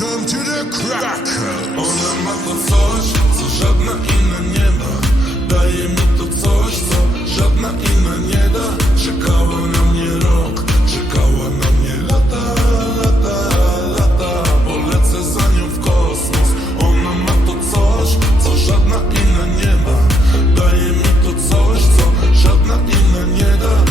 Welcome to the crack. Ona ma to coś, co żadna inna nie ma. Daje mi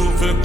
słów jak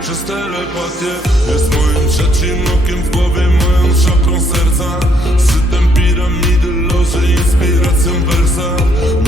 Przez telepatię Jest moim trzecim okiem w głowie Moją szaplą serca. Sytem piramidy loży Inspiracją wersa.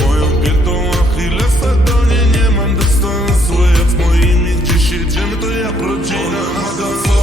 Moją piętą Achillesa Do niej nie mam. Dystansu Jak z moimi. Dziś jedziemy to jak rodzina Ona ma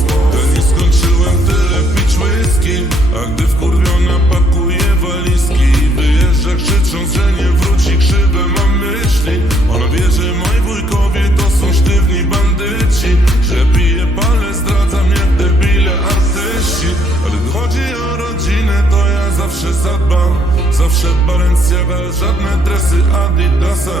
zawsze Balenciaga Żadne dresy Adidasa.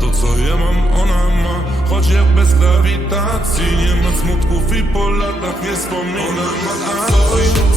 To co ja mam ona ma. Choć ja bez grawitacji Nie ma smutków i po latach nie wspomina Ona ma coś